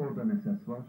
Orada ne ses var,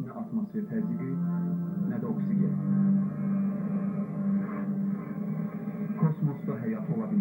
ne atmosfer təzyiqi, ne de oksigen. Kosmosta həyat ola bilməz.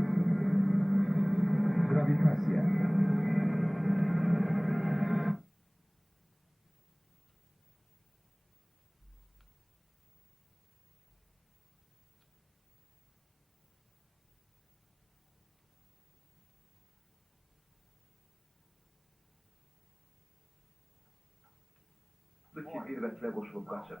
Ki bir vətlə qoşulub qaçır.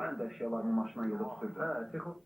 Mən də əşyalarımı maşına yığıb sürdüm. Hə, Çexov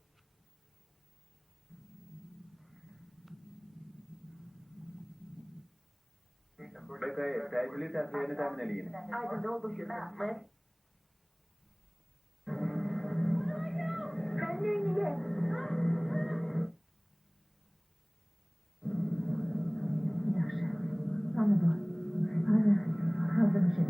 Bekay, təcili təxliyəni təmin eləyin. Aydın oldu şurası.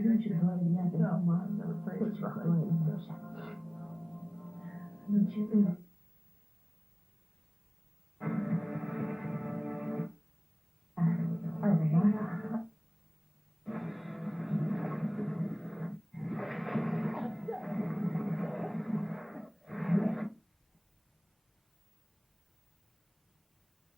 Özüm üçün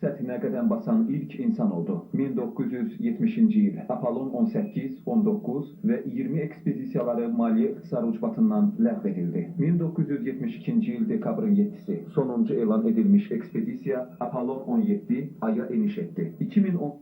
Qədəm basan ilk insan oldu. 1970-ci il Apollon 18, 19 və 20 ekspedisiyaları maliyyə ixtisarı ucbatından ləğv edildi. 1972-ci il dekabrın 7-si sonuncu elan edilmiş ekspedisiya Apollon 17 Ay'a eniş etdi. 2010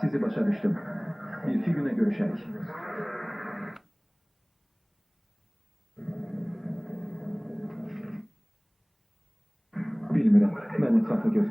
Sizi başa düşdüm. Bir iki günə görüşərik.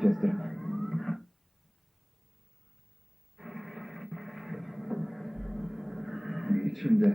Ətrafa göz gəzdirim. İçimdə.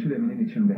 Şileminin içində.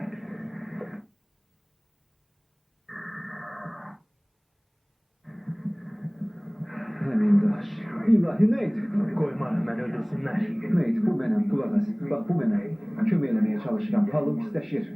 Həmin daş. İlahi neydi? Qoyma məni öldürsünlər. Neydi bu qulaq as. Bax bu mənəm. Kömək eləməyə çalışıram. Halım pisləşir.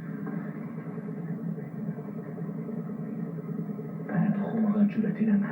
خومقان جورەتی نەما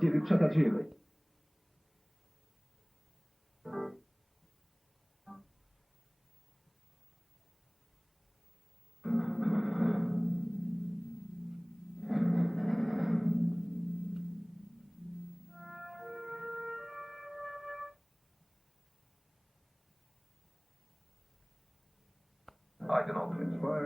Kiedy przetaczymy.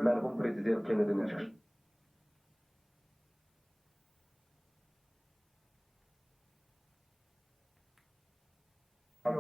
Mərhum prezident Kennedy'nin çıxışı.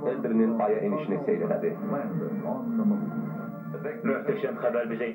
Eldrin'in Ay'a enişini seyreledi. Möhtəşəm xəbər bizə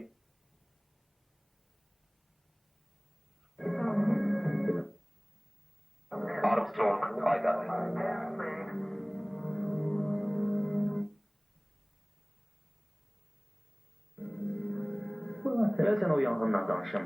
Gəl sən o yanğından danışım.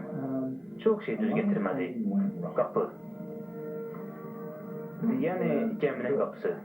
Çox şey düz getirmədi. Qapı. Yəni gəminin qapısı.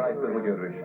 Qayıtdığını görürük.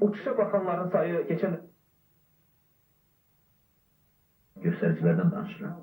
Uçuşa baxanların sayı keçən Göstəricilərdən danışıram.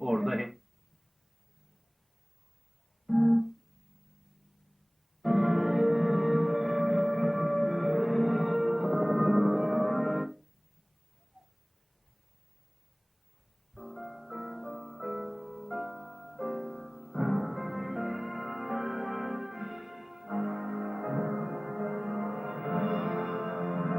orada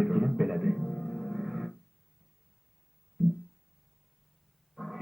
Sevgilim belədir.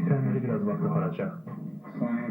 Sənəli biraz vaxt aparacaq.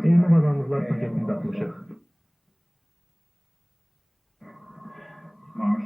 Elmi qazandıqlar paketini dağıtmışıq.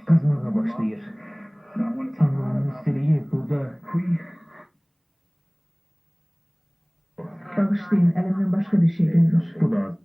Kazmağa başlayır. Allah'ın istediği burada. Bağışlayın, elimden başka bir şey görünür. Bu da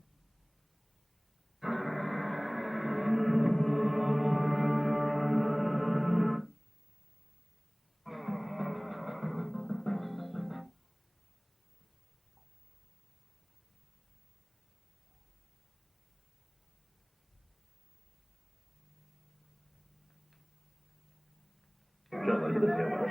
Canları da yavaş.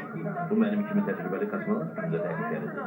Bu benim kimi tecrübeli kaçmalar bize tehlikelidir.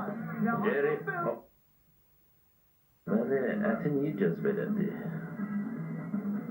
Jerry. Beni etin iyi cezbeledi.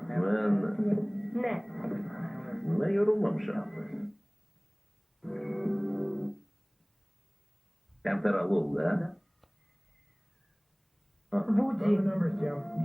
Ben, Ne? ben yorulmamışım. Temperalı oldu? Ha, Bu Jim.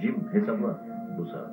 Jim hesapla bu saat.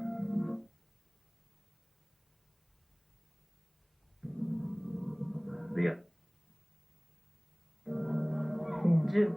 Jim.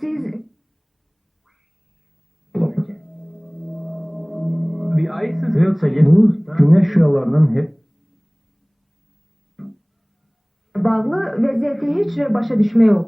Siz Yoksa bu güneş şüalarının hep bağlı vəziyyəti heç cür başa düşmək yox.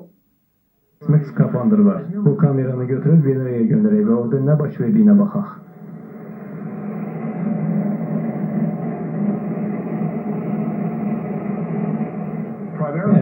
Kosmik skafandır var. Bu kameranı götürüp Venera'ya göndereyim ve orada ne baş verdiğine bakak.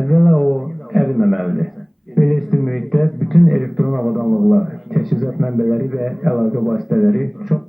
Əvvəla o əriməməlidir. Belə isti mühitdə bütün elektron avadanlıqlar, təchizat mənbələri və əlaqə vasitələri çox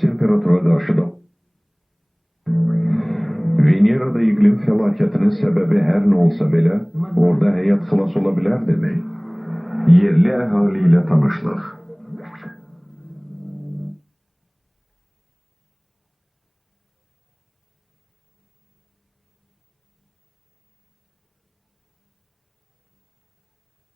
Temperatura karşı da. Venera'da iklim felaketinin sebebi her ne olsa bile orada hayat xilas ola bilər demək. Yerli əhali ilə tanışlıq.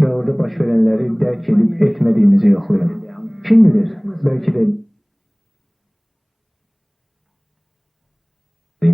Ve orada baş verenleri dərk edip etmediğimizi yoxlayın. Kim bilir, belki de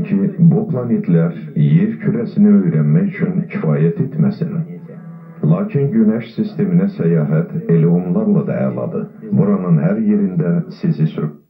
ki bu planetler yer küresini öğrenmek için kifayet etmesin. Lakin güneş sistemine seyahat elə onlarla da. Buranın her yerinde sizi sürüp